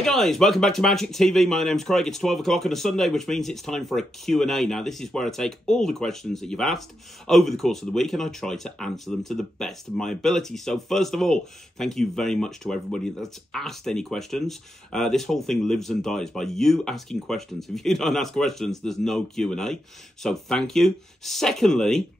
Hey guys, welcome back to Magic TV. My name's Craig. It's 12 o'clock on a Sunday, which means it's time for a Q&A. Now, this is where I take all the questions that you've asked over the course of the week and I try to answer them to the best of my ability. So first of all, thank you very much to everybody that's asked any questions. Uh, this whole thing lives and dies by you asking questions. If you don't ask questions, there's no Q&A. So thank you. Secondly,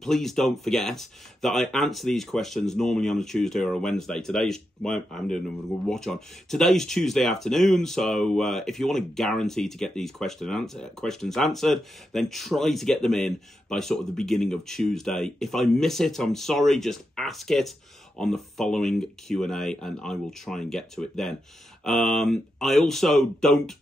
please don't forget that I answer these questions normally on a Tuesday or a Wednesday. Today's well, I'm doing a watch on. Today's Tuesday afternoon, so uh, if you want to guarantee to get these question answer, questions answered, then try to get them in by sort of the beginning of Tuesday. If I miss it, I'm sorry. Just ask it on the following Q&A and I will try and get to it then. Um, I also don't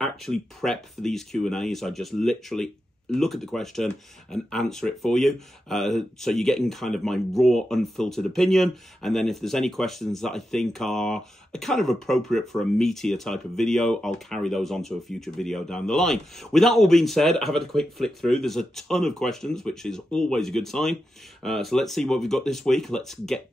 actually prep for these Q&As. I just literally look at the question and answer it for you. Uh, so you're getting kind of my raw, unfiltered opinion. And then if there's any questions that I think are kind of appropriate for a meatier type of video, I'll carry those onto a future video down the line. With that all being said, I've had a quick flick through. There's a ton of questions, which is always a good sign. Uh, so let's see what we've got this week. Let's get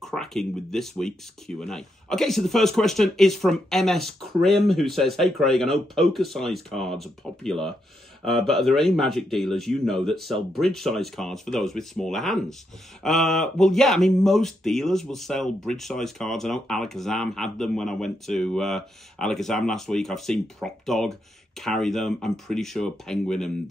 cracking with this week's Q&A. Okay, so the first question is from MS Crim, who says, Hey Craig, I know poker size cards are popular, uh, but are there any magic dealers you know that sell bridge size cards for those with smaller hands? Uh, well, yeah, I mean, most dealers will sell bridge size cards. I know Alakazam had them when I went to uh, Alakazam last week. I've seen Prop Dog carry them. I'm pretty sure Penguin and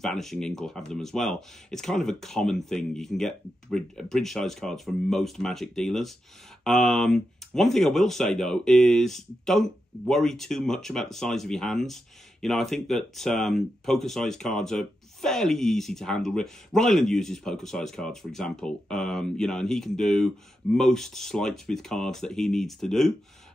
Vanishing Ink will have them as well. It's kind of a common thing. You can get bridge size cards from most magic dealers. Um, one thing I will say though is don't worry too much about the size of your hands. You know, I think that um, poker size cards are fairly easy to handle. Ryland uses poker size cards, for example, um, you know, and he can do most sleights with cards that he needs to do.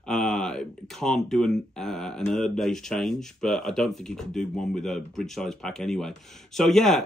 Uh, can't do an uh, an Erdnase change, but I don't think he can do one with a bridge size pack anyway. So yeah,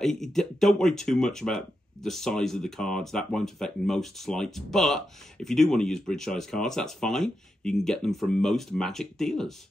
don't worry too much about the size of the cards. That won't affect most sleights. But if you do want to use bridge size cards, that's fine. You can get them from most magic dealers.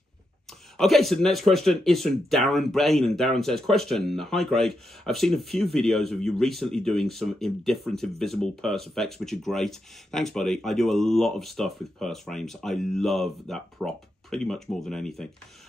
Okay, so the next question is from Darren Bain, and Darren says, question, Hi Craig, I've seen a few videos of you recently doing some different invisible purse effects, which are great. Thanks, buddy. I do a lot of stuff with purse frames. I love that prop pretty much more than anything.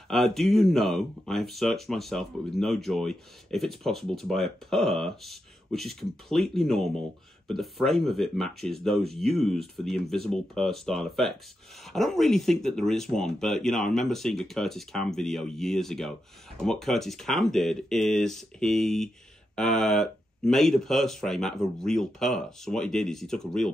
Uh, do you know, I have searched myself, but with no joy, if it's possible to buy a purse which is completely normal but the frame of it matches those used for the invisible purse style effects. I don't really think that there is one, but you know, I remember seeing a Curtis Kam video years ago, and what Curtis Kam did is he uh, made a purse frame out of a real purse. So what he did is he took a real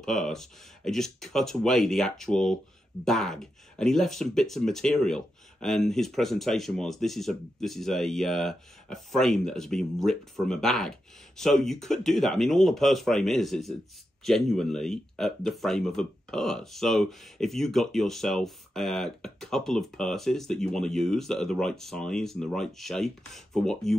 purse and just cut away the actual bag, and he left some bits of material and his presentation was this is a this is a uh, a frame that has been ripped from a bag. So you could do that. I mean, all a purse frame is is it's genuinely uh, the frame of a purse. So if you got yourself uh, a couple of purses that you want to use that are the right size and the right shape for what you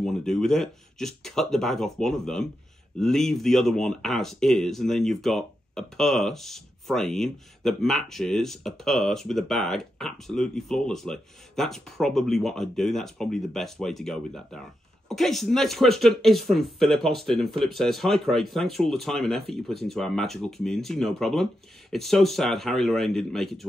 want to do with it, just cut the bag off one of them, leave the other one as is, and then you've got a purse frame that matches a purse with a bag absolutely flawlessly. That's probably what I'd do. That's probably the best way to go with that, Darren. Okay, so the next question is from Philip Austin, and Philip says, Hi Craig, thanks for all the time and effort you put into our magical community, no problem. It's so sad Harry Lorayne didn't make it to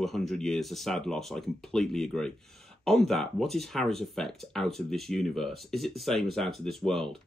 100 years, a sad loss, I completely agree. On that, what is Harry's effect out of this universe? Is it the same as out of this world?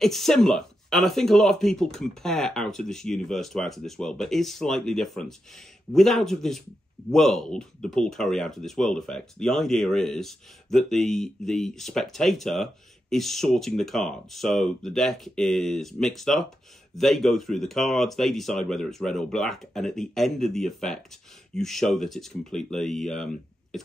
It's similar. And I think a lot of people compare Out of This Universe to Out of This World, but it's slightly different. With Out of This World, the Paul Curry Out of This World effect, the idea is that the the spectator is sorting the cards. So the deck is mixed up. They go through the cards. They decide whether it's red or black. And at the end of the effect, you show that it's completely um, it's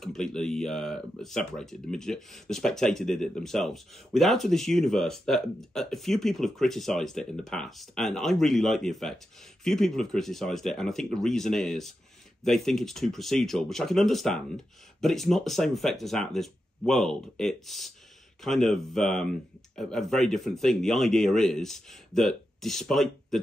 completely uh, separated. The, the spectator did it themselves. With Out of This Universe, uh, a few people have criticised it in the past, and I really like the effect. Few people have criticised it, and I think the reason is they think it's too procedural, which I can understand, but it's not the same effect as Out of This World. It's kind of um, a, a very different thing. The idea is that despite the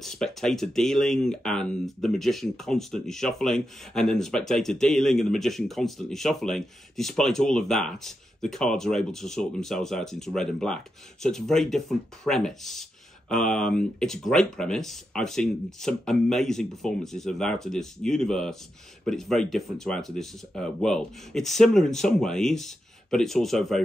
spectator dealing and the magician constantly shuffling, and then the spectator dealing and the magician constantly shuffling, despite all of that, the cards are able to sort themselves out into red and black. So it's a very different premise. Um, it's a great premise. I've seen some amazing performances of Out of This universe, but it's very different to Out of This uh, world. It's similar in some ways, but it's also very,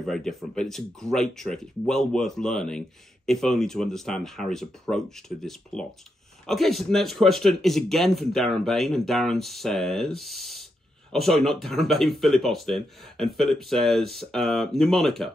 very different. But it's a great trick. It's well worth learning, if only to understand Harry's approach to this plot. Okay, so the next question is again from Darren Bain, and Darren says, oh, sorry, not Darren Bain, Philip Austin. And Philip says, uh, Mnemonica.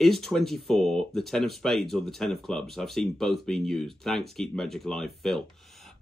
Is 24 the 10 of spades or the 10 of clubs? I've seen both being used. Thanks, keep magic alive, Phil.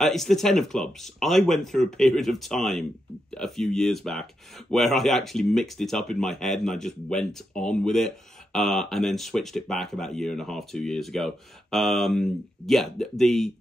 Uh, it's the 10 of clubs. I went through a period of time a few years back where I actually mixed it up in my head and I just went on with it uh, and then switched it back about a year and a half, two years ago. Um, yeah, the, the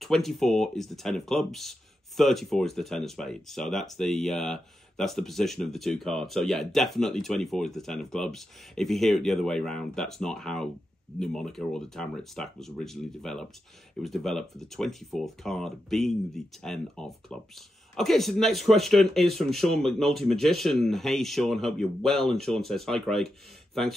24 is the 10 of clubs, 34 is the 10 of spades. So that's the. Uh, that's the position of the two cards. So yeah, definitely 24 is the 10 of clubs. If you hear it the other way around, that's not how Mnemonica or the Tamariz stack was originally developed. It was developed for the 24th card being the 10 of clubs. Okay, so the next question is from Sean McNulty Magician. Hey Sean, hope you're well. And Sean says, Hi Craig, thanks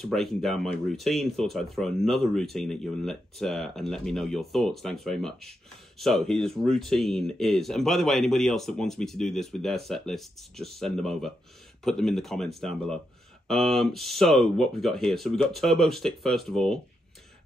for breaking down my routine. Thought I'd throw another routine at you and let uh, and let me know your thoughts. Thanks very much. So his routine is, and by the way, anybody else that wants me to do this with their set lists, just send them over. Put them in the comments down below. Um, so what we've got here. So we've got Turbo Stick first of all,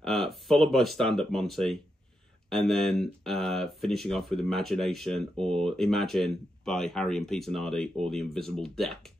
uh, followed by Stand Up Monty, and then uh, finishing off with Imagination or Imagine by Harry and Peter Nardi or The Invisible Deck.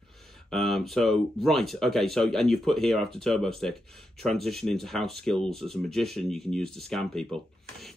Um, so, right, okay, so, and you've put here after Turbo Stick, transition into house skills as a magician you can use to scam people.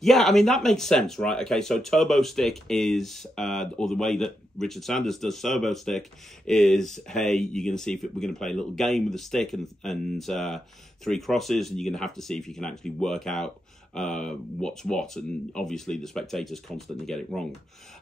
Yeah, I mean, that makes sense, right? Okay, so Turbo Stick is, uh, or the way that Richard Sanders does Turbo Stick is, hey, you're going to see if it, we're going to play a little game with a stick and, and uh, three crosses, and you're going to have to see if you can actually work out uh, what's what, and obviously the spectators constantly get it wrong.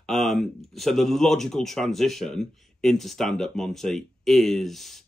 Um, so the logical transition into stand up Monty is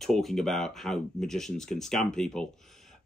talking about how magicians can scam people.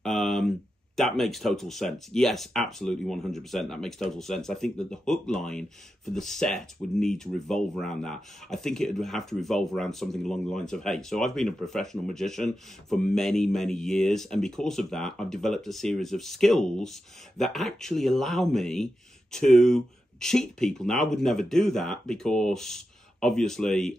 Um, that makes total sense. Yes, absolutely 100%. That makes total sense. I think that the hook line for the set would need to revolve around that. I think it would have to revolve around something along the lines of, hey, so I've been a professional magician for many, many years. And because of that, I've developed a series of skills that actually allow me to cheat people. Now, I would never do that because obviously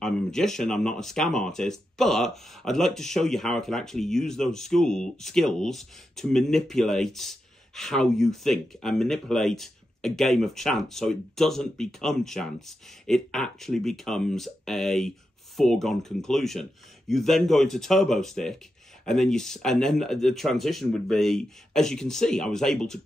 I'm a magician, I'm not a scam artist, but I'd like to show you how I can actually use those school skills to manipulate how you think and manipulate a game of chance so it doesn't become chance. It actually becomes a foregone conclusion. You then go into turbo stick and then you and then the transition would be as you can see i was able to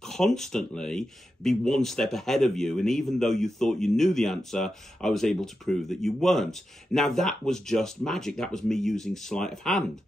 constantly be one step ahead of you. And even though you thought you knew the answer i was able to prove that you weren't. Now that was just magic. That was me using sleight of hand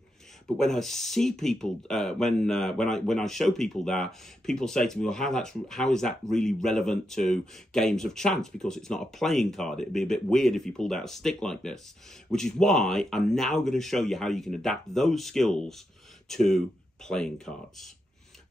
but when I see people, uh, when uh, when I when I show people that, people say to me, "Well, how that's how is that really relevant to games of chance? Because it's not a playing card. It'd be a bit weird if you pulled out a stick like this." Which is why I'm now going to show you how you can adapt those skills to playing cards.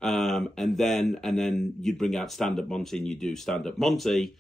Um, and then and then you'd bring out stand up Monty and you do stand up Monty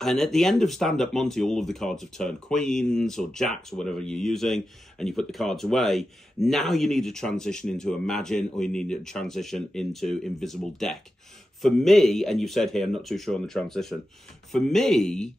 and at the end of Stand Up Monty, all of the cards have turned queens or jacks or whatever you're using, and you put the cards away. Now you need to transition into Imagine or you need to transition into Invisible Deck. For me, and you said here, I'm not too sure on the transition. For me,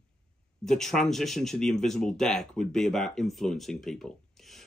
the transition to the Invisible Deck would be about influencing people.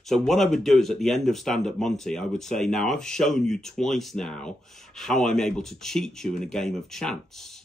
So what I would do is at the end of Stand Up Monty, I would say, now I've shown you twice now how I'm able to cheat you in a game of chance.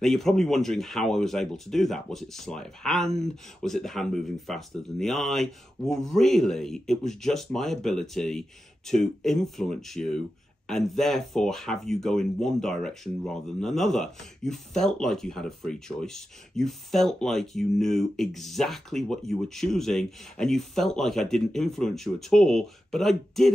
Now, you're probably wondering how I was able to do that. Was it sleight of hand? Was it the hand moving faster than the eye? Well, really, it was just my ability to influence you and therefore have you go in one direction rather than another. You felt like you had a free choice. You felt like you knew exactly what you were choosing, and you felt like I didn't influence you at all, but I did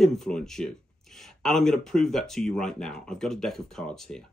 influence you. And I'm going to prove that to you right now. I've got a deck of cards here.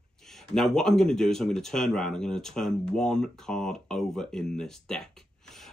Now, what I'm going to do is I'm going to turn around, I'm going to turn one card over in this deck.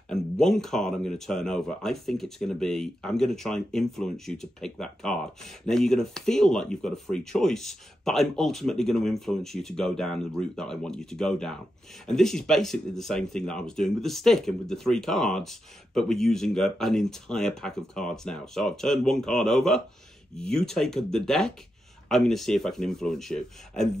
And one card I'm going to turn over, I think it's going to be, I'm going to try and influence you to pick that card. Now, you're going to feel like you've got a free choice, but I'm ultimately going to influence you to go down the route that I want you to go down. And this is basically the same thing that I was doing with the stick and with the three cards, but we're using a, an entire pack of cards now. So I've turned one card over, you take the deck, I'm going to see if I can influence you. And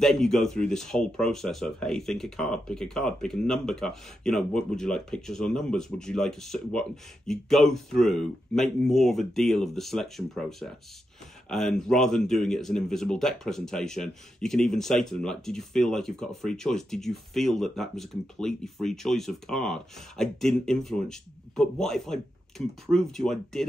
then you go through this whole process of, hey, think a card, pick a card, pick a number card. You know, what would you like, pictures or numbers? Would you like a what? You go through, make more of a deal of the selection process. And rather than doing it as an invisible deck presentation, you can even say to them, like, did you feel like you've got a free choice? Did you feel that that was a completely free choice of card? I didn't influence, but what if I can prove to you I did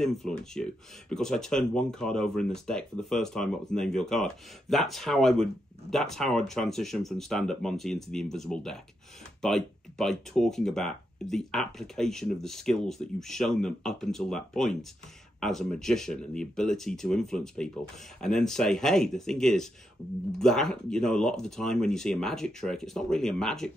influence you because I turned one card over in this deck for the first time. What was the name of your card? That's how I would. That's how I'd transition from stand up Monty into the invisible deck by by talking about the application of the skills that you've shown them up until that point as a magician and the ability to influence people and then say hey the thing is that you know a lot of the time when you see a magic trick it's not really a magic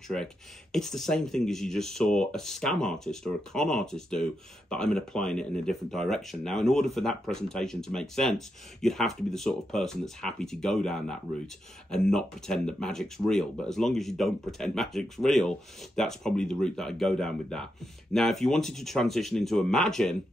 trick. It's the same thing as you just saw a scam artist or a con artist do but i'm applying it in a different direction. Now in order for that presentation to make sense you'd have to be the sort of person that's happy to go down that route and not pretend that magic's real. But as long as you don't pretend magic's real that's probably the route that I'd go down with that. Now if you wanted to transition into Imagine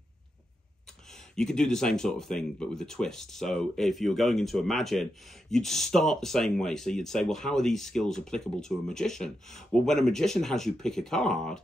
you could do the same sort of thing, but with a twist. So if you're going into a Imagine, you'd start the same way. So you'd say, well, how are these skills applicable to a magician? Well, when a magician has you pick a card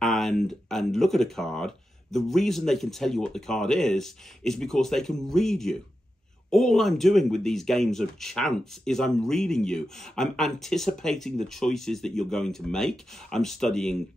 and and look at a card, the reason they can tell you what the card is is because they can read you. All I'm doing with these games of chance is I'm reading you. I'm anticipating the choices that you're going to make. I'm studying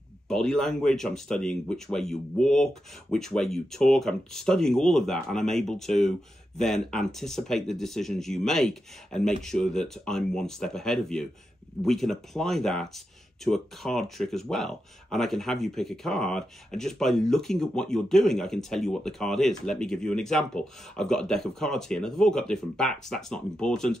body language, I'm studying which way you walk, which way you talk. I'm studying all of that and I'm able to then anticipate the decisions you make and make sure that I'm one step ahead of you. We can apply that to a card trick as well. And I can have you pick a card, and just by looking at what you're doing, I can tell you what the card is. Let me give you an example. I've got a deck of cards here, and they've all got different backs. That's not important.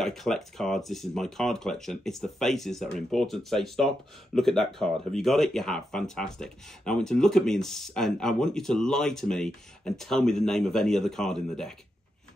I collect cards. This is my card collection. It's the faces that are important. Say, stop, look at that card. Have you got it? You have. Fantastic. Now I want you to look at me, and, and I want you to lie to me and tell me the name of any other card in the deck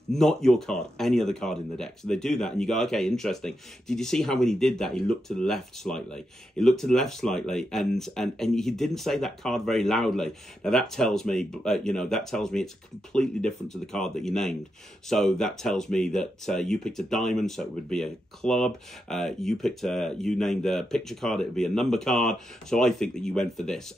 not your card, any other card in the deck. So they do that, and you go, okay, interesting. Did you see how when he did that, he looked to the left slightly? He looked to the left slightly, and and and he didn't say that card very loudly. Now that tells me, uh, you know, that tells me it's completely different to the card that you named. So that tells me that uh, you picked a diamond, so it would be a club. Uh, you picked a, you named a picture card, it would be a number card. So I think that you went for this,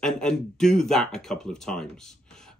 and and do that a couple of times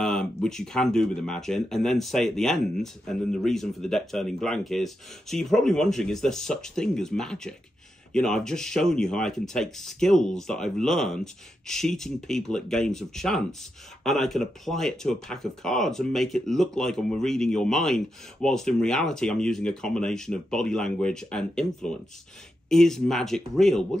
um, which you can do with Imagine, and then say at the end, and then the reason for the deck turning blank is, so you're probably wondering, is there such thing as magic? You know, I've just shown you how I can take skills that I've learned cheating people at games of chance and I can apply it to a pack of cards and make it look like I'm reading your mind, whilst in reality I'm using a combination of body language and influence. Is magic real? Well,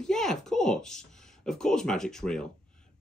yeah, of course. Of course, magic's real.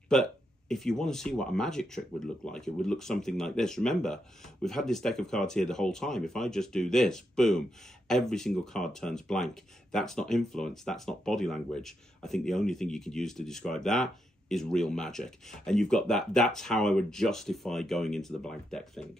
But if you want to see what a magic trick would look like, it would look something like this. Remember, we've had this deck of cards here the whole time. If I just do this, boom, every single card turns blank. That's not influence, that's not body language. I think the only thing you could use to describe that is real magic. And you've got that, that's how I would justify going into the blank deck thing.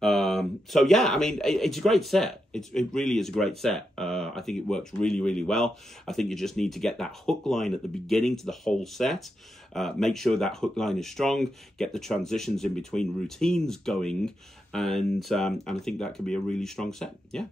Um, so yeah, I mean, it, it's a great set. It's, it really is a great set. Uh, I think it works really, really well. I think you just need to get that hook line at the beginning to the whole set. Uh, make sure that hook line is strong. Get the transitions in between routines going, and um, and I think that could be a really strong set. Yeah,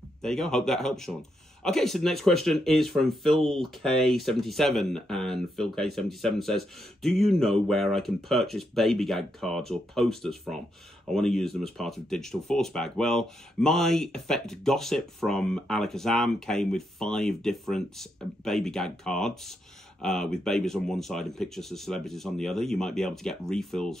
there you go. Hope that helps, Sean. Okay, so the next question is from Phil K77, and Phil K77 says, Do you know where I can purchase baby gag cards or posters from? I want to use them as part of Digital Force Bag. Well, my effect gossip from Alakazam came with five different baby gag cards uh, with babies on one side and pictures of celebrities on the other. You might be able to get refills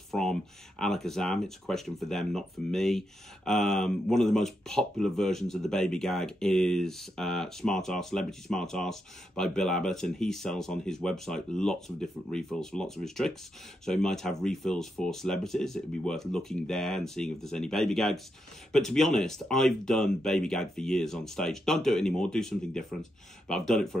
from Alakazam. It's a question for them, not for me. Um, one of the most popular versions of the baby gag is uh, Smart Ass, Celebrity Smart Ass by Bill Abbott, and he sells on his website lots of different refills for lots of his tricks. So he might have refills for celebrities. It would be worth looking there and seeing if there's any baby gags. But to be honest, I've done baby gag for years on stage. Don't do it anymore, do something different. But I've done it for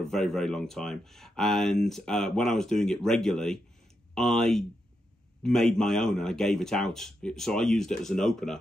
a very, very long time. And uh, when I was doing it regularly, I made my own and I gave it out. So I used it as an opener,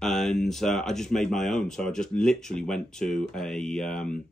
and uh, I just made my own. So I just literally went to a um,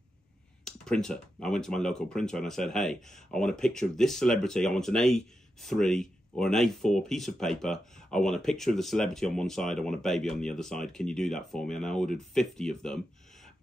printer. I went to my local printer and I said, "Hey, I want a picture of this celebrity. I want an A3 or an A4 piece of paper. I want a picture of the celebrity on one side. I want a baby on the other side. Can you do that for me?" And I ordered fifty of them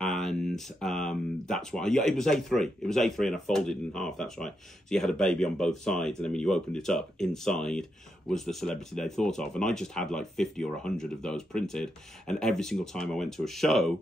and um, that's why yeah, it was A3. It was A3, and I folded in half. That's right. So you had a baby on both sides, and then when you opened it up, inside was the celebrity they thought of, and I just had like fifty or hundred of those printed, and every single time I went to a show,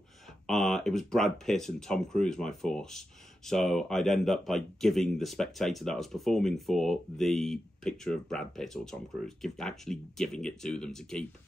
uh, it was Brad Pitt and Tom Cruise my force. So I'd end up by giving the spectator that I was performing for the picture of Brad Pitt or Tom Cruise, give, actually giving it to them to keep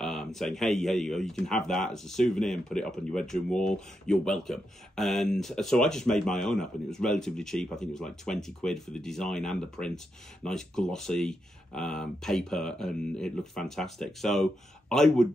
um, saying, hey, hey, you can have that as a souvenir and put it up on your bedroom wall. You're welcome. And so I just made my own up, and it was relatively cheap. I think it was like 20 quid for the design and the print. Nice glossy um, paper, and it looked fantastic. So I would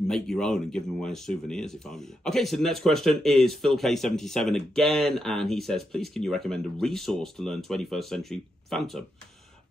make your own and give them away as souvenirs if I were you. Okay, so the next question is Phil K77 again, and he says, please can you recommend a resource to learn 21st century Phantom?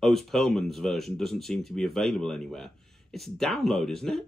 Oz Pearlman's version doesn't seem to be available anywhere. It's a download, isn't it?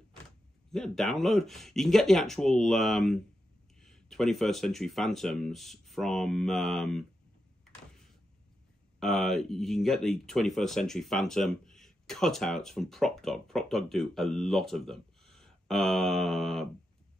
Yeah, download. You can get the actual um, 21st Century Phantoms from. Um, uh, you can get the 21st Century Phantom cutouts from Prop Dog. Prop Dog do a lot of them. Uh,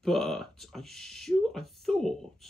but I sure I thought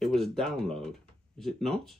it was a download. Is it not?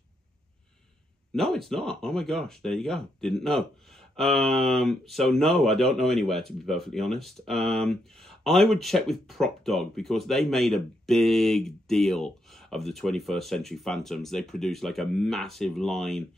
No, it's not. Oh my gosh, there you go. Didn't know. Um, so no, I don't know anywhere to be perfectly honest. Um, I would check with Prop Dog because they made a big deal of the 21st Century Phantoms. They produced like a massive line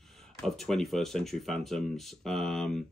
of 21st Century Phantoms. Um,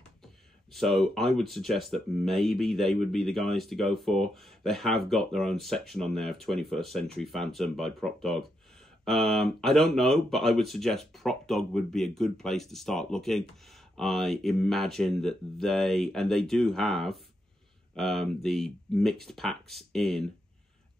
so I would suggest that maybe they would be the guys to go for. They have got their own section on there of 21st Century Phantom by Prop Dog. Um, I don't know, but I would suggest Prop Dog would be a good place to start looking. I imagine that they, and they do have um, the mixed packs in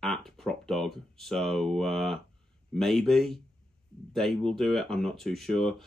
at Prop Dog. So uh, maybe they will do it. I'm not too sure.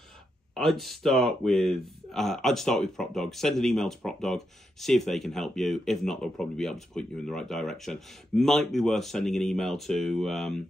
I'd start with uh, I'd start with Prop Dog. Send an email to Prop Dog, see if they can help you. If not, they'll probably be able to point you in the right direction. Might be worth sending an email to um,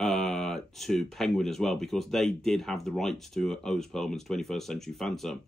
uh, to Penguin as well because they did have the rights to Oz Pearlman's 21st Century Phantom.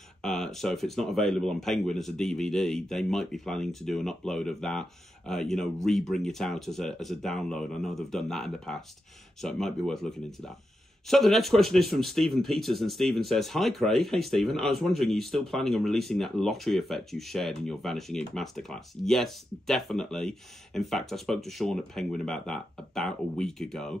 Uh, so if it's not available on Penguin as a DVD, they might be planning to do an upload of that. Uh, you know, re-bring it out as a as a download. I know they've done that in the past, so it might be worth looking into that. So the next question is from Stephen Peters, and Stephen says, Hi Craig, hey Stephen, I was wondering, are you still planning on releasing that lottery effect you shared in your Vanishing Ink Masterclass? Yes, definitely. In fact, I spoke to Sean at Penguin about that about a week ago,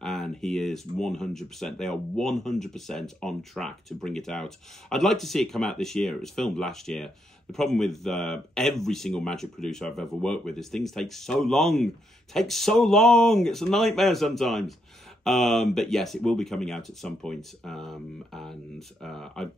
and he is 100%, they are 100% on track to bring it out. I'd like to see it come out this year. It was filmed last year. The problem with uh, every single magic producer I've ever worked with is things take so long. Takes so long. It's a nightmare sometimes. Um, but yes, it will be coming out at some point. Um, and uh, I,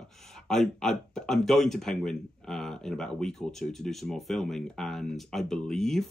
I, I, I'm going to Penguin uh, in about a week or two to do some more filming, and I believe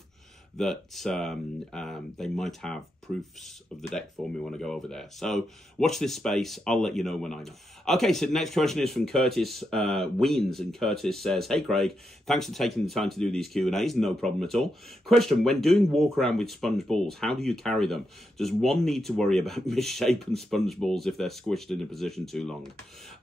that um, um, they might have proofs of the deck for me when I go over there. So watch this space. I'll let you know when I know. Okay, so the next question is from Curtis uh, Weens, and Curtis says, Hey Craig, thanks for taking the time to do these Q&As, no problem at all. Question, when doing walk around with sponge balls, how do you carry them? Does one need to worry about misshapen sponge balls if they're squished in a position too long?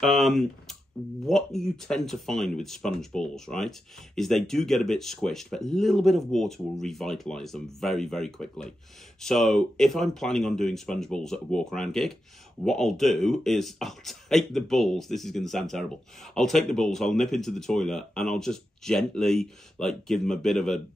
Um, what you tend to find with sponge balls, right, is they do get a bit squished, but a little bit of water will revitalize them very, very quickly. So if I'm planning on doing sponge balls at a walk around gig, what I'll do is I'll take the balls. This is going to sound terrible. I'll take the balls, I'll nip into the toilet, and I'll just gently, like, give them a bit of a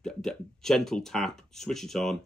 gentle tap, switch it on,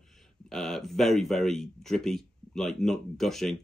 uh, very, very drippy, like not gushing.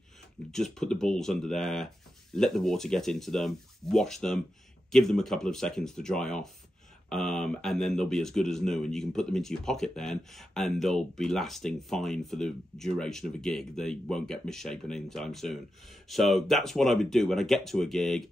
Just put the balls under there, let the water get into them, wash them, give them a couple of seconds to dry off, um, and then they'll be as good as new. And you can put them into your pocket then, and they'll be lasting fine for the duration of a gig. They won't get misshapen anytime soon. So that's what I would do when I get to a gig.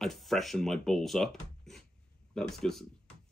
I'd freshen my balls up. That's because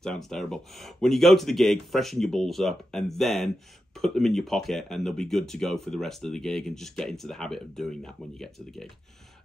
sounds terrible. When you go to the gig, freshen your balls up, and then put them in your pocket, and they'll be good to go for the rest of the gig. And just get into the habit of doing that when you get to the gig.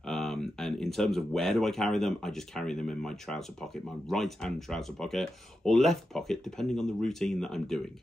Um, and in terms of where do I carry them, I just carry them in my trouser pocket, my right hand trouser pocket, or left pocket, depending on the routine that I'm doing.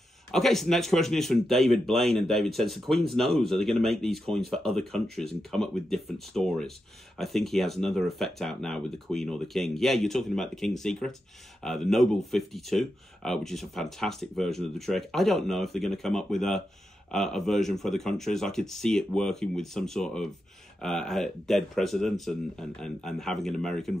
Okay, so the next question is from David Blaine, and David says, The Queen's nose, are they going to make these coins for other countries and come up with different stories? I think he has another effect out now with the Queen or the King. Yeah, you're talking about the King's Secret, uh, the Noble 52, uh, which is a fantastic version of the trick. I don't know if they're going to come up with a uh, a version for other countries. I could see it working with some sort of uh, dead president and, and, and, and having an American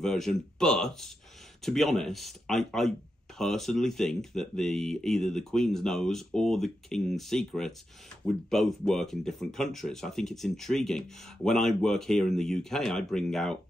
version. But to be honest, I, I personally think that the either the Queen's Nose or the King's Secret would both work in different countries. I think it's intriguing. When I work here in the UK, I bring out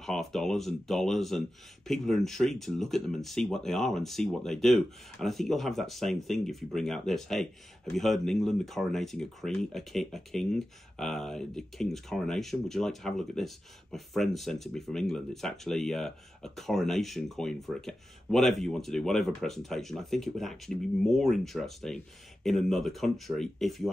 half dollars and dollars and people are intrigued to look at them and see what they are and see what they do. And i think you'll have that same thing if you bring out this. Hey have you heard in england the coronating a, king, a king, uh, the king's coronation? Would you like to have a look at this? My friend sent it me from england. It's actually uh, a coronation coin for a king whatever you want to do whatever presentation. I think it would actually be more interesting in another country if you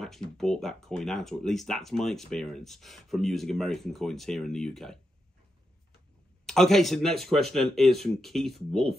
actually bought that coin out or at least that's my experience from using american coins here in the uk Okay, so the next question is from Keith Wolf.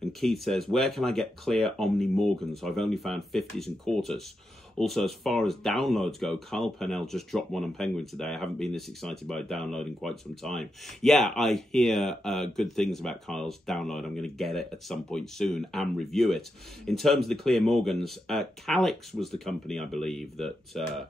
And Keith says, Where can I get clear Omni Morgans? I've only found 50s and quarters. Also, as far as downloads go, Kyle Pennell just dropped one on Penguin today. I haven't been this excited by a download in quite some time. Yeah, I hear uh, good things about Kyle's download. I'm going to get it at some point soon and review it. In terms of the Clear Morgans, uh, Calix was the company, I believe, that uh,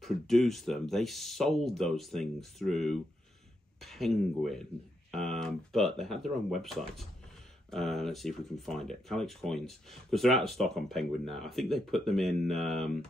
produced them. They sold those things through Penguin um, but they had their own website. Uh, let's see if we can find it. Calix coins, because they're out of stock on Penguin now. I think they put them in. Um,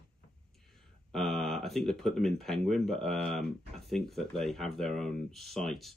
uh, I think they put them in Penguin, but um, I think that they have their own site.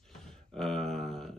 Uh,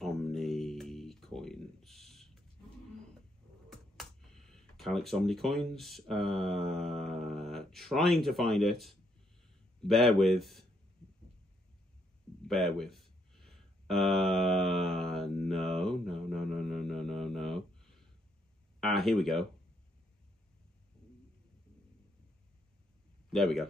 Omni coins. Calix Omni coins. Uh, trying to find it. Bear with. Bear with. Here we go. There we go.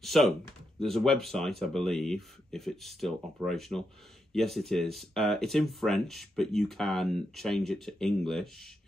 So, there's a website, I believe, if it's still operational. Yes, it is. Uh, it's in French, but you can change it to English.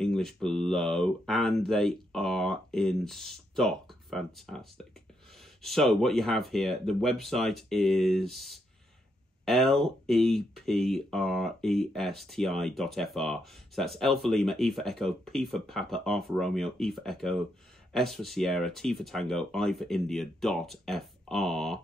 English below, and they are in stock. Fantastic. So, what you have here, the website is L E P R E S T I dot F R. So that's L for Lima, E for Echo, P for Papa, R for Romeo, E for Echo, S for Sierra, T for Tango, I for India dot F R.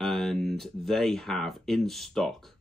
And they have in stock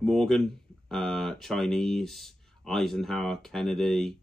Morgan, uh, Chinese, Eisenhower, Kennedy,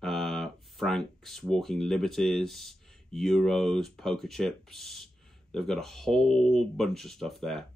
uh, Francs, Walking Liberties, Euros, Poker Chips. They've got a whole bunch of stuff there.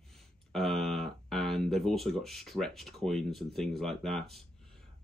Uh, and they've also got stretched coins and things like that.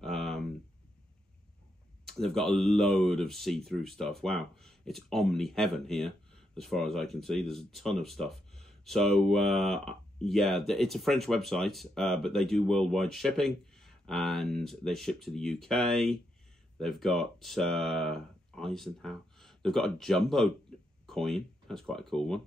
Um, they've got a load of see-through stuff. Wow, it's omni heaven here, as far as I can see. There's a ton of stuff. So uh, yeah, it's a French website, uh, but they do worldwide shipping, and they ship to the UK. They've got uh, Eisenhower. They've got a jumbo coin. That's quite a cool one.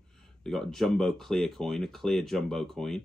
They've got jumbo clear coin, a clear jumbo coin.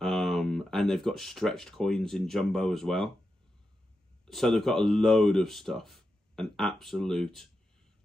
Um, and they've got stretched coins in jumbo as well. So they've got a load of stuff, an absolute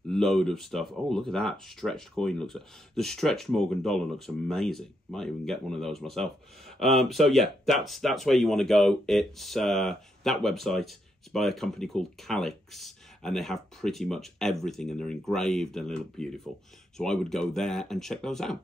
load of stuff. Oh, look at that stretched coin looks. The stretched Morgan dollar looks amazing. Might even get one of those myself. Um, so yeah, that's that's where you want to go. It's uh, that website. It's by a company called Calix and they have pretty much everything and they're engraved and they look beautiful. So I would go there and check those out.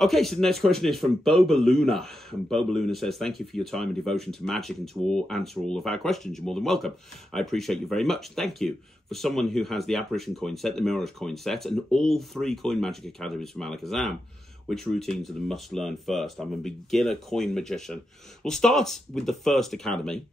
Okay, so the next question is from Boba Luna. And Boba Luna says, Thank you for your time and devotion to magic and to all, answer all of our questions. You're more than welcome. I appreciate you very much. Thank you. For someone who has the Apparition coin set, the Mirage coin set, and all three Coin Magic Academies from Alakazam, which routines are the must learn first? I'm a beginner coin magician. We'll start with the first academy,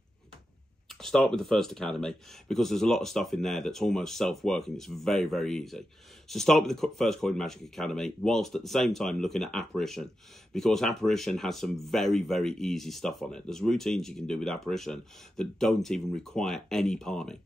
start with the first academy because there's a lot of stuff in there that's almost self-working it's very very easy. So start with the first coin magic academy whilst at the same time looking at apparition because apparition has some very very easy stuff on it. There's routines you can do with apparition that don't even require any palming.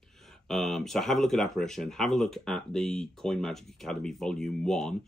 Um, so have a look at apparition have a look at the coin magic academy volume one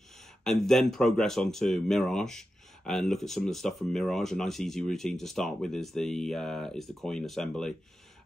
and then progress on to mirage and look at some of the stuff from mirage. A nice easy routine to start with is the uh, is the coin assembly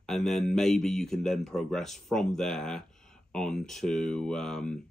and then maybe you can then progress from there onto um,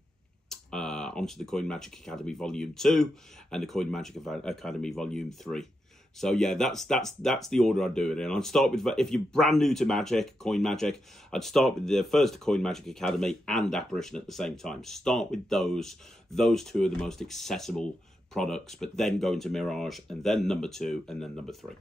uh, onto the Coin Magic Academy Volume Two and the Coin Magic Academy Volume Three. So yeah, that's that's that's the order I'd do it in. I'd start with if you're brand new to Magic, Coin Magic, I'd start with the first Coin Magic Academy and Apparition at the same time. Start with those. Those two are the most accessible products, but then go into Mirage and then number two and then number three.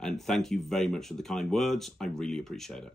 And thank you very much for the kind words. I really appreciate it.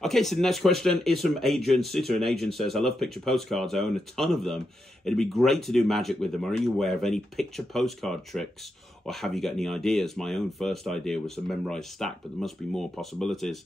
Okay, so the next question is from Agent Sitter. And Agent says, I love picture postcards. I own a ton of them. It'd be great to do magic with them. Are you aware of any picture postcard tricks or have you got any ideas? My own first idea was a memorized stack, but there must be more possibilities.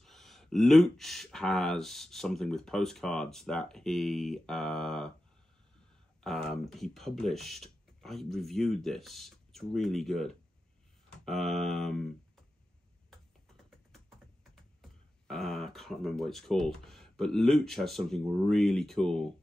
Luch has something with postcards that he uh, um, he published. I reviewed this. It's really good. Um, uh, I can't remember what it's called, but Luch has something really cool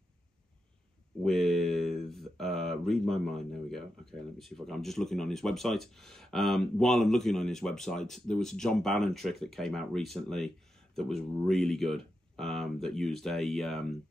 with uh, Read My Mind. There we go. Okay, let me see if I can. I'm just looking on his website. Um, while I'm looking on his website, there was a John Bannon trick that came out recently that was really good. Um, that used a um,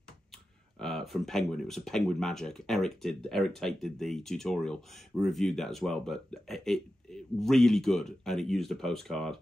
uh, from Penguin. It was a Penguin Magic. Eric did. Eric Tate did the tutorial. We reviewed that as well, but it, it really good, and it used a postcard.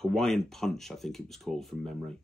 Hawaiian Punch, I think it was called from memory.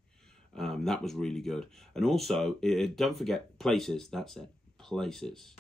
Um, that was really good. And also, it, don't forget places. That's it places.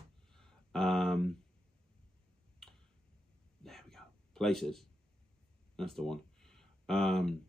Um, there we go. Places. That's the one. Um,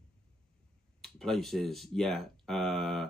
places, yeah. Uh,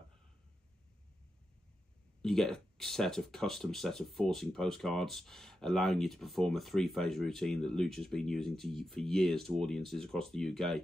you get set of custom set of forcing postcards allowing you to perform a three-phase routine that Luch has been using to, for years to audiences across the UK.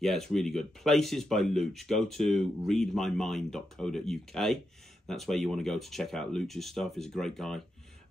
Yeah, it's really good. Places by Luch. Go to readmymind.co.uk that's where you want to go to check out Luch's stuff. He's a great guy.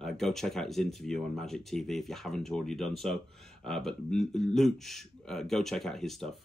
Uh, go check out his interview on Magic TV if you haven't already done so. Uh, but Luch, uh, go check out his stuff.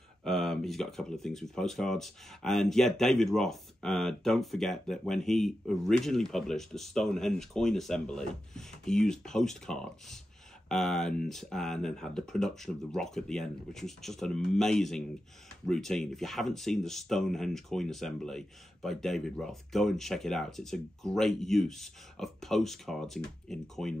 Um, he's got a couple of things with postcards. And yeah, David Roth, uh, don't forget that when he originally published the Stonehenge Coin Assembly, he used postcards and and then had the production of the rock at the end, which was just an amazing routine. If you haven't seen the Stonehenge coin assembly by David Roth, go and check it out. It's a great use of postcards in, in coin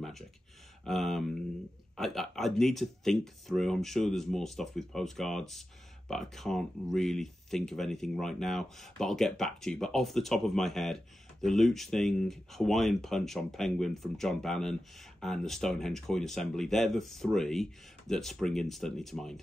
magic. Um, I, I, I'd need to think through. I'm sure there's more stuff with postcards, but I can't really think of anything right now. But I'll get back to you. But off the top of my head, the Luch thing, Hawaiian Punch on Penguin from John Bannon, and the Stonehenge Coin Assembly. They're the three that spring instantly to mind.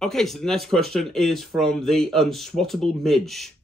Okay, so the next question is from the Unswattable Midge.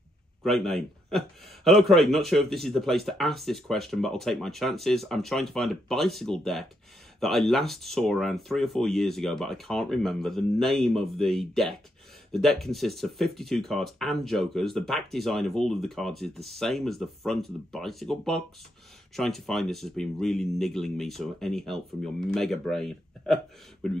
Great name. Hello, Craig. Not sure if this is the place to ask this question, but I'll take my chances. I'm trying to find a bicycle deck that I last saw around three or four years ago, but I can't remember the name of the deck. The deck consists of 52 cards and jokers. The back design of all of the cards is the same as the front of the bicycle box. Trying to find this has been really niggling me, so any help from your mega brain would be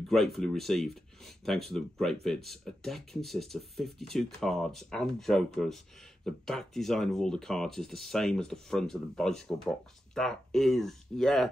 gratefully received. Thanks for the great vids. A deck consists of 52 cards and jokers. The back design of all the cards is the same as the front of the bicycle box. That is, yeah.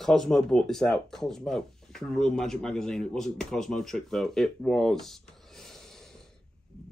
Cosmo bought this out. Cosmo from Reel Magic Magazine. It wasn't the Cosmo trick, though. It was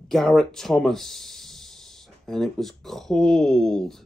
Garrett Thomas. And it was called...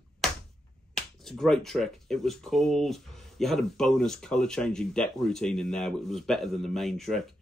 It's a great trick. It was called... You had a bonus colour changing deck routine in there, which was better than the main trick.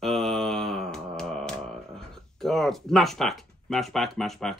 Uh, God, Mash Pack, Mash Pack, Mash Pack.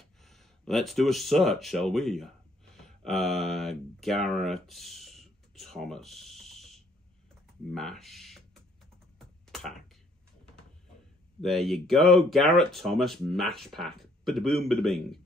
Let's do a search, shall we? Uh, Garrett Thomas, Mash Pack. There you go, Garrett Thomas Mash Pack. Bada boom, bada bing.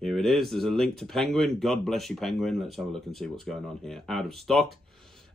Here it is. There's a link to Penguin. God bless you, Penguin. Let's have a look and see what's going on here. Out of stock.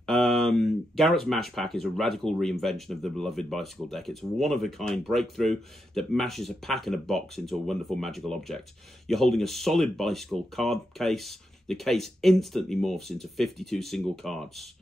Um, Garrett's Mash Pack is a radical reinvention of the beloved bicycle deck. It's a one of a kind breakthrough that mashes a pack and a box into a wonderful magical object. You're holding a solid bicycle card case. The case instantly morphs into 52 single cards.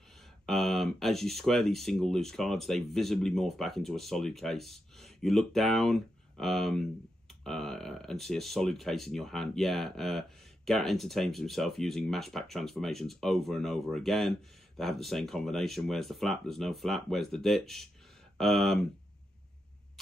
Um, as you square these single loose cards, they visibly morph back into a solid case. You look down um, uh, and see a solid case in your hand. Yeah, uh, Garrett entertains himself using Mash Pack transformations over and over again. They have the same combination. Where's the flap? There's no flap. Where's the ditch? Um,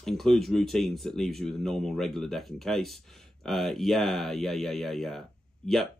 includes routines that leaves you with a normal regular deck and case. Uh, yeah, yeah, yeah, yeah, yeah. Yep.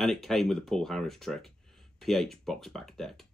And it came with a Paul Harris trick. PH box back deck.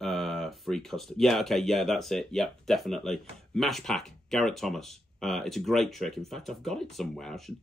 Uh, free custom. Yeah, okay, yeah, that's it. Yep, definitely. Mash pack, Garrett Thomas. Uh, it's a great trick. In fact, I've got it somewhere. I should,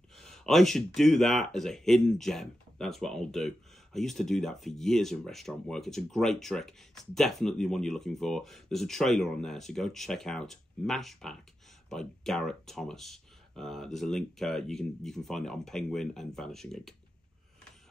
I should do that as a hidden gem. That's what I'll do. I used to do that for years in restaurant work. It's a great trick. It's definitely the one you're looking for. There's a trailer on there, so go check out Mash Pack by Garrett Thomas. Uh, there's a link. Uh, you can you can find it on Penguin and Vanishing Ink.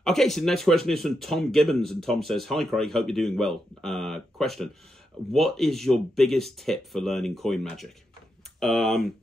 Okay, so the next question is from Tom Gibbons, and Tom says, "Hi Craig, hope you're doing well." Uh, question: What is your biggest tip for learning coin magic? Um,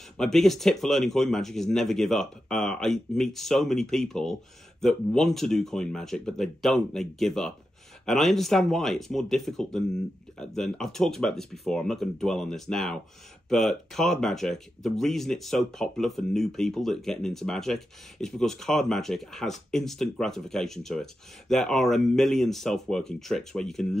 my biggest tip for learning coin magic is never give up. Uh, I meet so many people that want to do coin magic, but they don't. They give up, and I understand why. It's more difficult than than I've talked about this before. I'm not going to dwell on this now, but card magic, the reason it's so popular for new people that are getting into magic is because card magic has instant gratification to it. There are a million self-working tricks where you can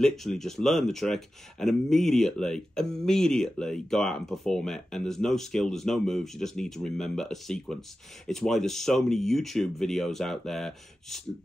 literally just learn the trick and immediately, immediately go out and perform it. And there's no skill, there's no moves, you just need to remember a sequence. It's why there's so many YouTube videos out there,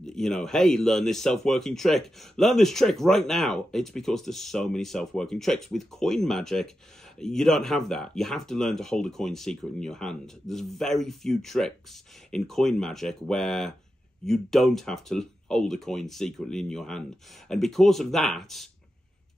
you know, hey, learn this self-working trick, learn this trick right now. It's because there's so many self-working tricks. With coin magic, you don't have that. You have to learn to hold a coin secret in your hand. There's very few tricks in coin magic where you don't have to hold a coin secretly in your hand. And because of that,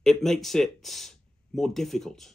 it makes it more difficult.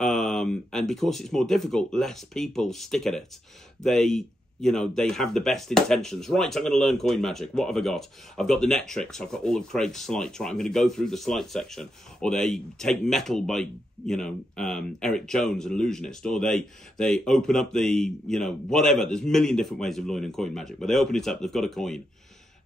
Um, and because it's more difficult, less people stick at it. They you know, they have the best intentions. Right, I'm going to learn coin magic. What have I got? I've got the Netrix. I've got all of Craig's sleights. Right, I'm going to go through the sleight section. Or they take metal by, you know, um, Eric Jones, an illusionist. Or they they open up the, you know, whatever. There's a million different ways of learning coin magic. But they open it up. They've got a coin.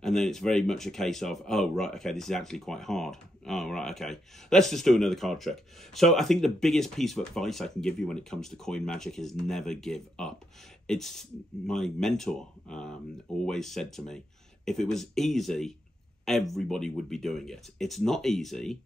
And then it's very much a case of, oh, right, okay, this is actually quite hard. Oh, right, okay. Let's just do another card trick. So I think the biggest piece of advice I can give you when it comes to coin magic is never give up it's my mentor um, always said to me, if it was easy, everybody would be doing it. It's not easy.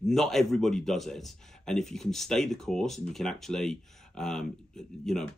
Not everybody does it. And if you can stay the course and you can actually, um, you know,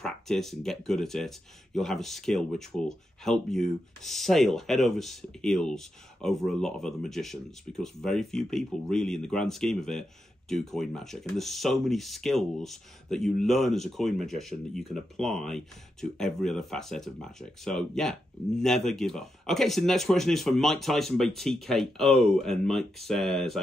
practice and get good at it, you'll have a skill which will help you sail head over heels over a lot of other magicians because very few people really in the grand scheme of it do coin magic. And there's so many skills that you learn as a coin magician that you can apply to every other facet of magic. So yeah, never give up. Okay, so the next question is from Mike Tyson by TKO. And Mike says, I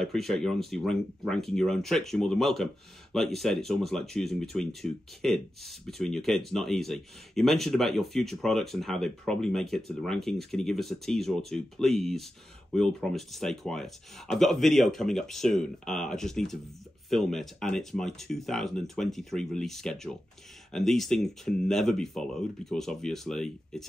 appreciate your honesty rank ranking your own tricks. You're more than welcome. Like you said, it's almost like choosing between two kids, between your kids. Not easy. You mentioned about your future products and how they probably make it to the rankings. Can you give us a teaser or two, please? we all promise to stay quiet. I've got a video coming up soon. Uh, I just need to film it, and it's my 2023 release schedule. And these things can never be followed because obviously it's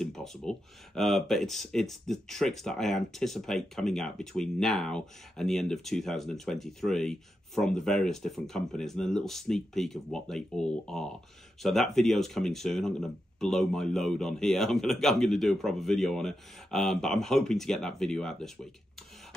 impossible. Uh, but it's it's the tricks that I anticipate coming out between now and the end of 2023 from the various different companies, and a little sneak peek of what they all are. So that video is coming soon. I'm going to blow my load on here. I'm gonna I'm gonna do a proper video on it, um, but I'm hoping to get that video out this week.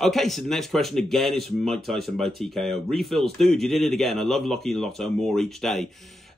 Okay, so the next question again is from Mike Tyson by TKO. Refills, dude, you did it again. I love Lucky Lotto more each day.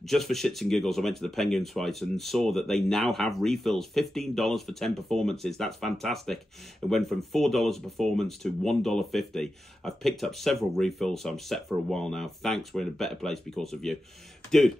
Just for shits and giggles, I went to the Penguin twice and saw that they now have refills. $15 for 10 performances. That's fantastic. It went from $4 a performance to $1.50. I've picked up several refills, so I'm set for a while now. Thanks, we're in a better place because of you. Dude,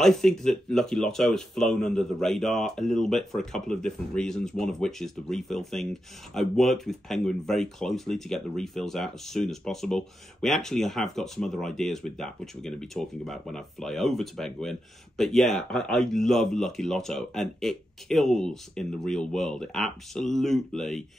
I think that Lucky Lotto has flown under the radar a little bit for a couple of different reasons, one of which is the refill thing. I worked with Penguin very closely to get the refills out as soon as possible. We actually have got some other ideas with that, which we're going to be talking about when I fly over to Penguin. But yeah, I, I love Lucky Lotto, and it kills in the real world. It absolutely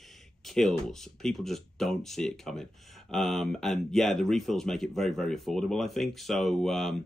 kills. People just don't see it coming. Um, and yeah, the refills make it very, very affordable, I think. So, um,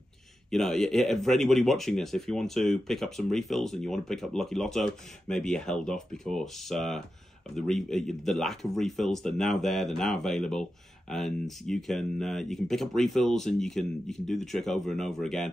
you know, for anybody watching this, if you want to pick up some refills and you want to pick up Lucky Lotto, maybe you're held off because uh, of the re- uh, the lack of refills. They're now there, they're now available, and you can uh, you can pick up refills and you can you can do the trick over and over again.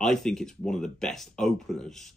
I think it's one of the best openers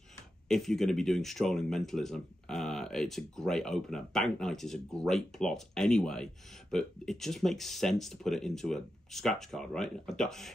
if you're going to be doing strolling mentalism. Uh, it's a great opener. Bank Night is a great plot anyway, but it just makes sense to put it into a scratch card, right?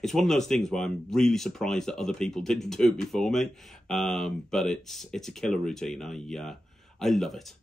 It's one of those things where I'm really surprised that other people didn't do it before me, um, but it's it's a killer routine. I uh, I love it.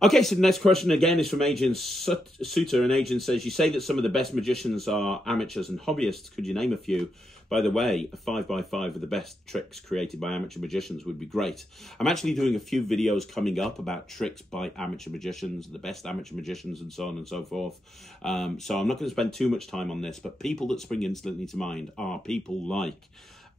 Okay, so the next question again is from Agent Suter, and Agent says, You say that some of the best magicians are amateurs and hobbyists. Could you name a few? By the way, a 5x5 of the best tricks created by amateur magicians would be great. I'm actually doing a few videos coming up about tricks by amateur magicians, the best amateur magicians, and so on and so forth. Um, so I'm not going to spend too much time on this, but people that spring instantly to mind are people like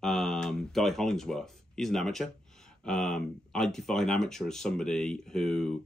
um, Guy Hollingsworth. He's an amateur. Um, I define amateur as somebody who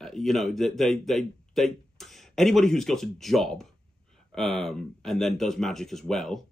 uh, you know, they, they, they, they, anybody who's got a job um, and then does magic as well,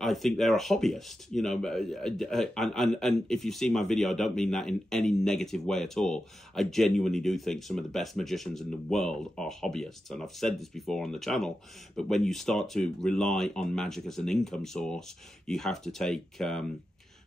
I think they're a hobbyist, you know, uh, uh, and, and, and if you see my video, I don't mean that in any negative way at all. I genuinely do think some of the best magicians in the world are hobbyists. And I've said this before on the channel, but when you start to rely on magic as an income source, you have to take, um,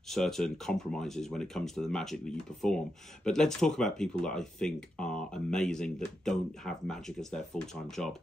certain compromises when it comes to the magic that you perform. But let's talk about people that I think are amazing that don't have magic as their full time job.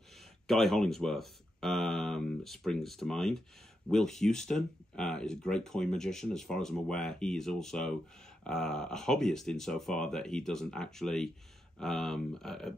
Guy Hollingsworth um, springs to mind. Will Houstoun uh, is a great coin magician. As far as I'm aware, he is also uh, a hobbyist insofar that he doesn't actually. Um, uh,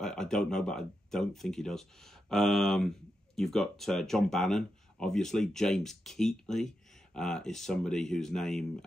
uh I don't know, but I don't think he does. Um, you've got uh, John Bannon, obviously, James Keatley uh, is somebody whose name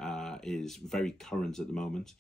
is very current at the moment.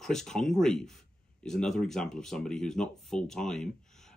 Chris Congreave is another example of somebody who's not full time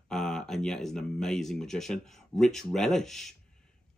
and yet is an amazing magician. Rich Relish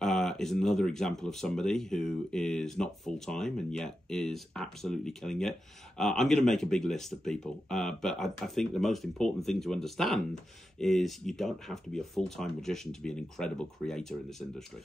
uh, is another example of somebody who is not full time and yet is absolutely killing it. Uh, I'm going to make a big list of people, uh, but I, I, think the most important thing to understand is you don't have to be a full time magician to be an incredible creator in this industry.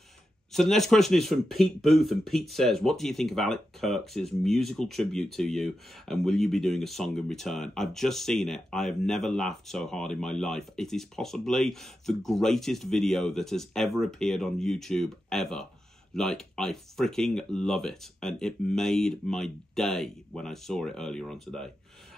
So the next question is from Pete Booth, and Pete says, "What do you think of Alec Kirk's musical tribute to you, and will you be doing a song in return?" I've just seen it. I have never laughed so hard in my life. It is possibly the greatest video that has ever appeared on YouTube ever. Like I freaking love it, and it made my day when I saw it earlier on today.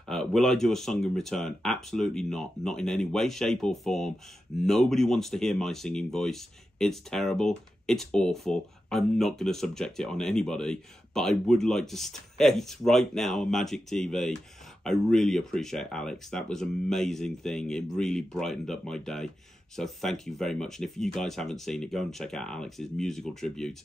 Uh, will I do a song in return? Absolutely not. Not in any way, shape, or form. Nobody wants to hear my singing voice. It's terrible. It's awful. I'm not going to subject it on anybody, but I would like to state right now on Magic TV, I really appreciate Alex. That was an amazing thing. It really brightened up my day. So thank you very much. And if you guys haven't seen it, go and check out Alex's musical tribute.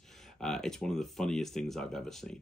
Uh, it's one of the funniest things I've ever seen.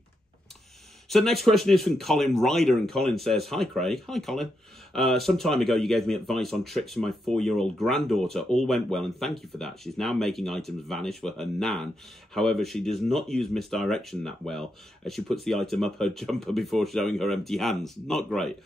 So the next question is from Colin Ryder, and Colin says, Hi Craig. Hi Colin. Uh, some time ago, you gave me advice on tricks for my four-year-old granddaughter. All went well, and thank you for that. She's now making items vanish for her nan. However, she does not use misdirection that well, as she puts the item up her jumper before showing her empty hands. Not great.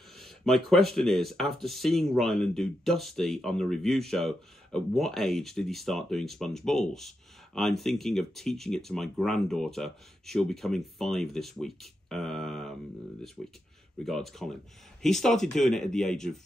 My question is, after seeing Ryland do Dusty on the review show, at what age did he start doing sponge balls? I'm thinking of teaching it to my granddaughter. She'll be coming five this week. Um, this week. Regards, Colin. He started doing it at the age of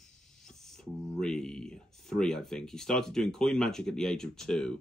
three. Three, I think. He started doing coin magic at the age of two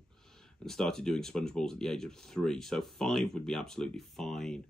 and started doing sponge balls at the age of three. So five would be absolutely fine.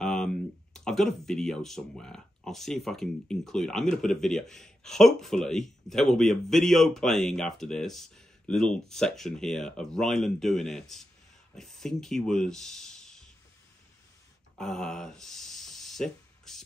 Um, I've got a video somewhere. I'll see if I can include. I'm going to put a video. Hopefully, there will be a video playing after this little section here of Ryland doing it. I think he was uh, six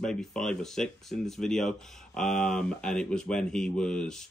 maybe five or six in this video. Um, and it was when he was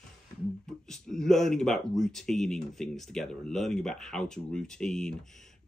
learning about routining things together and learning about how to routine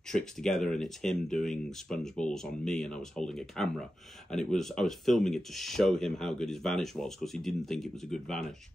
tricks together. And it's him doing sponge balls on me and I was holding a camera. And it was I was filming it to show him how good his vanish was because he didn't think it was a good vanish.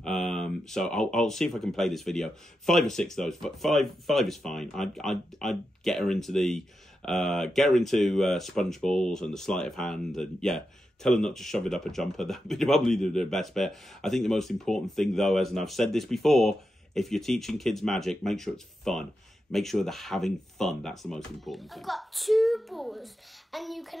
Um, so I'll, I'll see if I can play this video. Five or six though five five is fine. I I I'd get her into the uh, get her into uh, sponge balls and the sleight of hand, and yeah, tell her not to shove it up a jumper. That would be probably do the best bit. I think the most important thing, though, as and I've said this before, if you're teaching kids magic, make sure it's fun. Make sure they're having fun. That's the most important thing. I've got two balls, and you can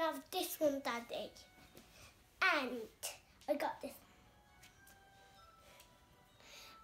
have this one, Daddy. And I got this.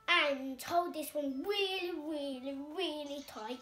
And hold this one really, really, really tight.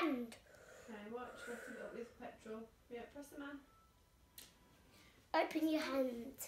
Hand. Okay, watch. Let's up with petrol. Yeah, press the man. Open your hand.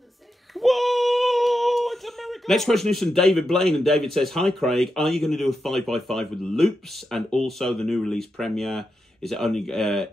That's it. Whoa! It's a. Next question is from David Blaine, and David says, "Hi Craig, are you going to do a five by five with loops and also the new release premiere? Is it only uh,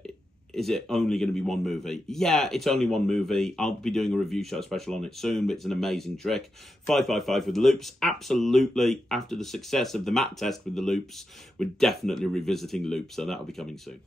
is it only going to be one movie? Yeah, it's only one movie. I'll be doing a review show special on it soon, but it's an amazing trick. 555 with loops. Absolutely, after the success of the mat test with the loops, we're definitely revisiting loops, so that'll be coming soon.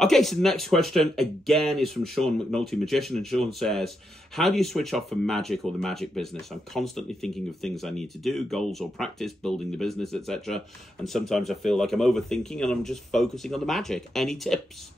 Okay, so the next question again is from Sean McNulty Magician, and Sean says, How do you switch off from magic or the magic business? I'm constantly thinking of things I need to do, goals or practice, building the business, etc. And sometimes I feel like I'm overthinking and I'm just focusing on the magic. Any tips?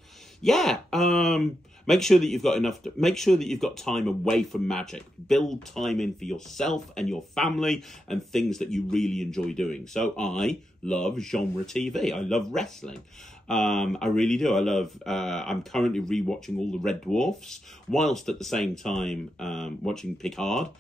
Yeah, um, make sure that you've got enough to, make sure that you've got time away from magic build time in for yourself and your family and things that you really enjoy doing so i love genre tv i love wrestling um, I really do. I love. Uh, I'm currently rewatching all the Red Dwarfs, whilst at the same time um, watching Picard.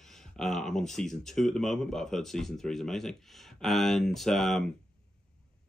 Uh, I'm on season two at the moment, but I've heard season three is amazing, and um,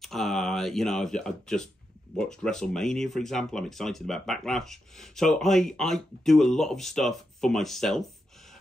uh, you know, I've, I've just watched WrestleMania, for example. I'm excited about Backlash. So I I do a lot of stuff for myself,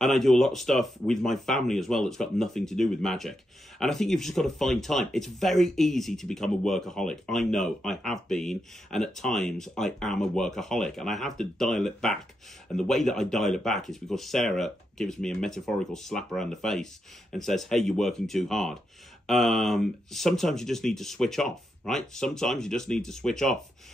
and I do a lot of stuff with my family as well that's got nothing to do with magic. And I think you've just got to find time. It's very easy to become a workaholic. I know I have been, and at times I am a workaholic, and I have to dial it back. And the way that I dial it back is because Sarah gives me a metaphorical slap around the face and says, "Hey, you're working too hard." Um, sometimes you just need to switch off right? Sometimes you just need to switch off.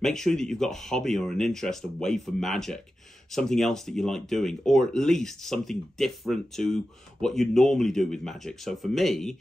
Make sure that you've got a hobby or an interest away from magic, something else that you like doing, or at least something different to what you normally do with magic. So for me,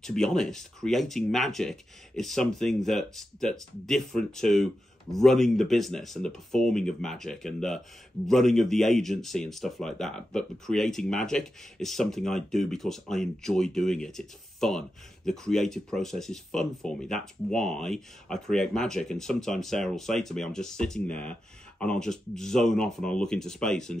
to be honest, creating magic is something that's that's different to running the business and the performing of magic and the running of the agency and stuff like that. But creating magic is something I do because I enjoy doing it. It's fun. The creative process is fun for me. That's why I create magic. And sometimes Sarah will say to me, I'm just sitting there and I'll just zone off and I'll look into space. And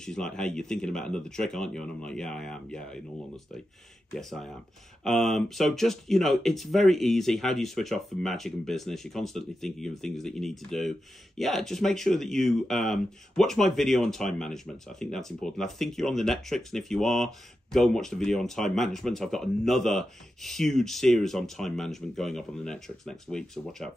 she's like, Hey, you're thinking about another trick, aren't you? And I'm like, Yeah, I am. Yeah, in all honesty. Yes, I am. Um, so just, you know, it's very easy. How do you switch off from magic and business? You're constantly thinking of things that you need to do. Yeah, just make sure that you um, watch my video on time management. I think that's important. I think you're on the Netrix, and if you are, go and watch the video on time management. I've got another huge series on time management going up on the Netrix next week, so watch out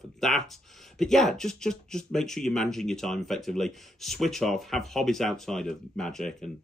for that. But yeah, just just just make sure you're managing your time effectively. Switch off, have hobbies outside of magic and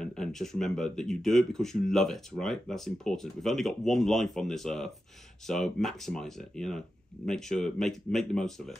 and, and just remember that you do it because you love it, right? That's important. We've only got one life on this earth, so maximize it, you know. Make sure make make the most of it.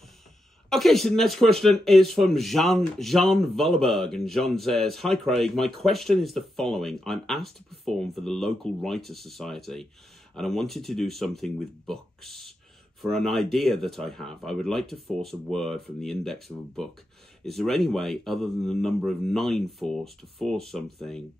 Okay, so the next question is from Jean Jean Volleberg, and Jean says, "Hi Craig, my question is the following: I'm asked to perform for the local writers' society, and I wanted to do something with books. For an idea that I have, I would like to force a word from the index of a book. Is there any way other than the number of nine force to force something,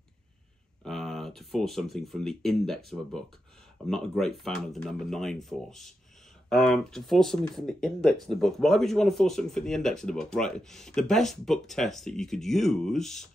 uh, to force something from the index of a book? I'm not a great fan of the number nine force." um, to force something from the index of the book. Why would you want to force something from the index of the book? Right. The best book test that you could use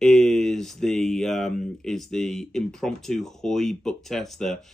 is the um, is the impromptu Hoy book test that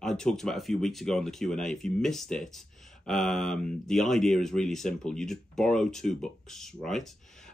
I talked about a few weeks ago on the Q and A. If you missed it, um, the idea is really simple. You just borrow two books, right?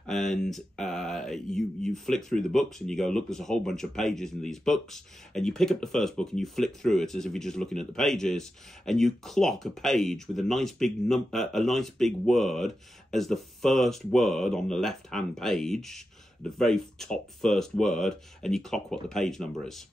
and uh, you you flick through the books and you go look there's a whole bunch of pages in these books. And you pick up the first book and you flick through it as if you're just looking at the pages. And you clock a page with a nice big num- uh, a nice big word as the first word on the left hand page the very top first word and you clock what the page number is.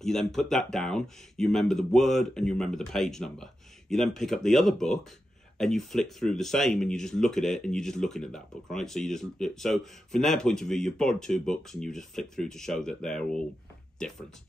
You then put that down. You remember the word and you remember the page number you then pick up the other book and you flick through the same and you just look at it and you're just looking at that book, right? So you just so from their point of view, you've borrowed two books and you just flick through to show that they're all different.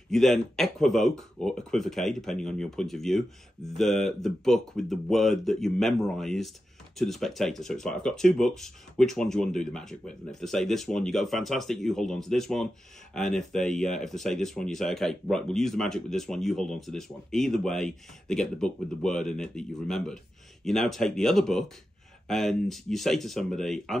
You then equivoke or equivocate, depending on your point of view, the the book with the word that you memorized to the spectator. So it's like I've got two books. Which one do you want to do the magic with? And if they say this one, you go fantastic. You hold on to this one. And if they uh, if they say this one, you say okay, right. We'll use the magic with this one. You hold on to this one. Either way, they get the book with the word in it that you remembered. You now take the other book and you say to somebody, I'm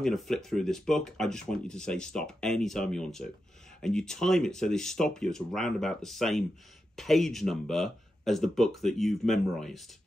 going to flip through this book. I just want you to say stop anytime you want to. And you time it so they stop you at around about the same page number as the book that you've memorized.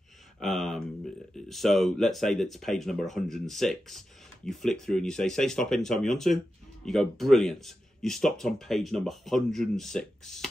Um, so let's say that's page number 106. You flick through and you say, say stop anytime you want to. You go, brilliant. You stopped on page number 106.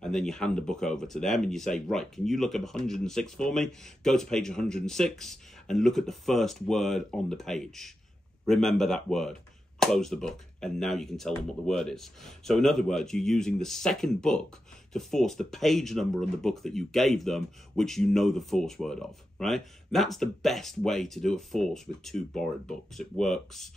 and then you hand the book over to them and you say, right, can you look up 106 for me? Go to page 106 and look at the first word on the page. Remember that word. Close the book, and now you can tell them what the word is. So, in other words, you're using the second book to force the page number on the book that you gave them, which you know the force word of, right? That's the best way to do a force with two borrowed books. It works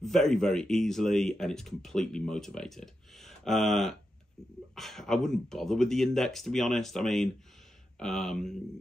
very, very easily and it's completely motivated. Uh, I wouldn't bother with the index, to be honest. I mean, um,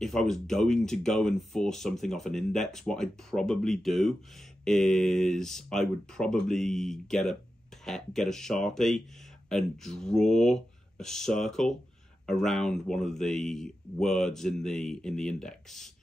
if I was going to go and force something off an index, what I'd probably do is I would probably get a pet, get a sharpie, and draw a circle around one of the words in the in the index.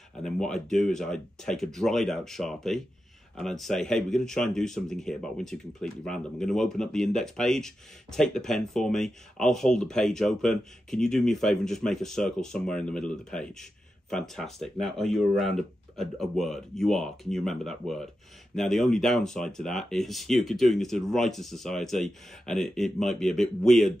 And then what I'd do is I'd take a dried out sharpie and I'd say, hey, we're going to try and do something here, but I went to completely random. I'm going to open up the index page, take the pen for me, I'll hold the page open. Can you do me a favor and just make a circle somewhere in the middle of the page? Fantastic. Now, are you around a a, a, word. You are. Can you remember that word? Now, the only downside to that is you're doing this at a writer society, and it, it might be a bit weird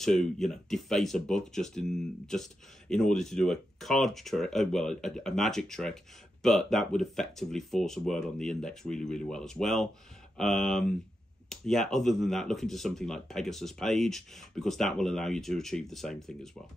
to you know deface a book just in just in order to do a card trick, uh, well, a, a magic trick. But that would effectively force a word on the index really, really well as well. Um, yeah, other than that, look into something like Pegasus Page because that will allow you to achieve the same thing as well.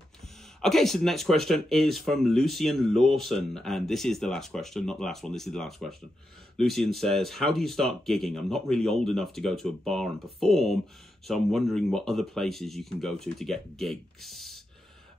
Okay, so the next question is from Lucian Lawson, and this is the last question, not the last one, this is the last question. Lucian says, How do you start gigging? I'm not really old enough to go to a bar and perform, so I'm wondering what other places you can go to to get gigs.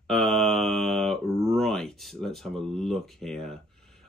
Uh, right, let's have a look here.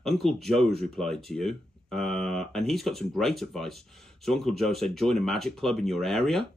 Uncle Joe has replied to you, uh, and he's got some great advice. So Uncle Joe said, Join a magic club in your area.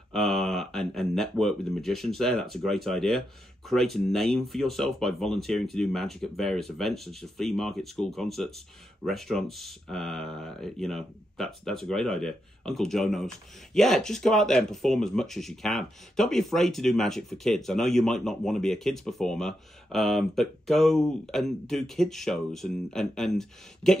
Uh, and, and network with the magicians there. That's a great idea create a name for yourself by volunteering to do magic at various events such as flea market, school concerts, restaurants. Uh, you know, that's that's a great idea. Uncle Joe knows. Yeah, just go out there and perform as much as you can. Don't be afraid to do magic for kids. I know you might not want to be a kids performer, um, but go and do kids shows and, and and get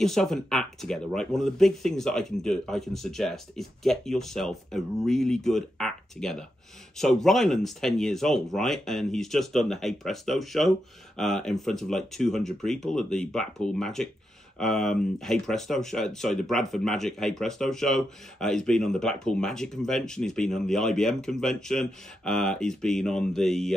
yourself an act together. Right. One of the big things that I can do, I can suggest, is get yourself a really good act together. So Ryland's ten years old, right, and he's just done the Hey Presto show uh, in front of like two hundred people at the Blackpool Magic um, Hey Presto show, sorry, the Bradford Magic Hey Presto show. Uh, he's been on the Blackpool Magic Convention. He's been on the IBM convention. Uh, he's been on the,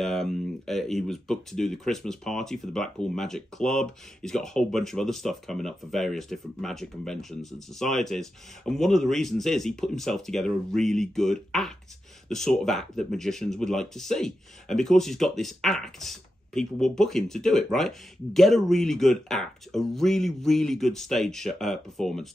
um, uh, he was booked to do the Christmas party for the Blackpool Magic Club. He's got a whole bunch of other stuff coming up for various different magic conventions and societies. And one of the reasons is he put himself together a really good act, the sort of act that magicians would like to see. And because he's got this act, people will book him to do it, right? Get a really good act, a really, really good stage uh, performance.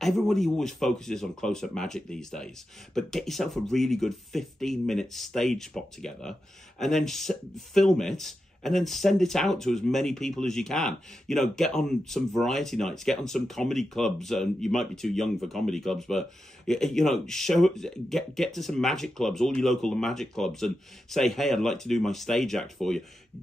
Everybody always focuses on close up magic these days, but get yourself a really good 15 minute stage spot together and then film it and then send it out to as many people as you can. You know, get on some variety nights, get on some comedy clubs, and you might be too young for comedy clubs, but you know, show get get to some magic clubs, all your local magic clubs, and say, hey, I'd like to do my stage act for you.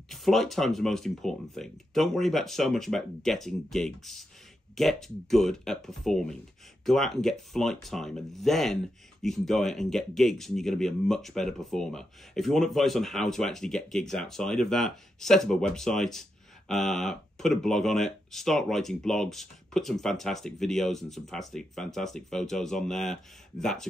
Flight time's the most important thing. Don't worry about so much about getting gigs. Get good at performing. Go out and get flight time, and then you can go out and get gigs, and you're going to be a much better performer. If you want advice on how to actually get gigs outside of that, set up a website uh, put a blog on it, start writing blogs, put some fantastic videos and some fantastic, fantastic photos on there. That's a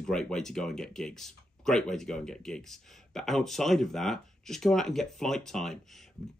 great way to go and get gigs. Great way to go and get gigs. But outside of that, just go out and get flight time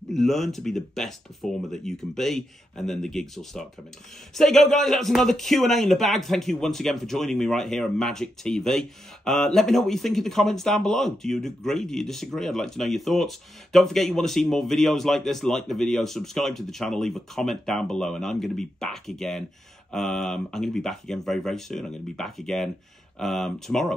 learn to be the best performer that you can be and then the gigs will start coming so there you go guys. That's another q&a in the bag. Thank you once again for joining me right here on magic tv uh, let me know what you think in the comments down below. Do you agree? Do you disagree? I'd like to know your thoughts. Don't forget you want to see more videos like this like the video subscribe to the channel leave a comment down below and i'm going to be back again. Um, i'm going to be back again very very soon. I'm going to be back again um, tomorrow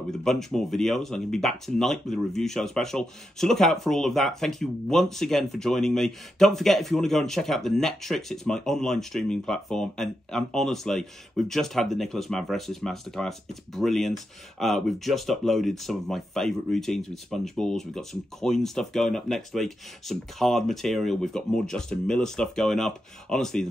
with a bunch more videos. I'm going to be back tonight with a review show special. So look out for all of that. Thank you once again for joining me. Don't forget, if you want to go and check out the Netrix, it's my online streaming platform. And, and honestly, we've just had the Nicholas Mavresis Masterclass. It's brilliant. Uh, we've just uploaded some of my favourite routines with sponge balls. We've got some coin stuff going up next week, some card material. We've got more Justin Miller stuff going up. Honestly, the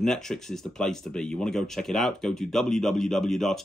Netrix is the place to be. You want to go check it out, go to www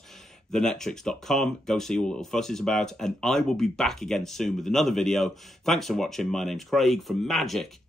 thenetrix.com. Go see all Little Fuss is about. And I will be back again soon with another video. Thanks for watching. My name's Craig from Magic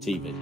TV.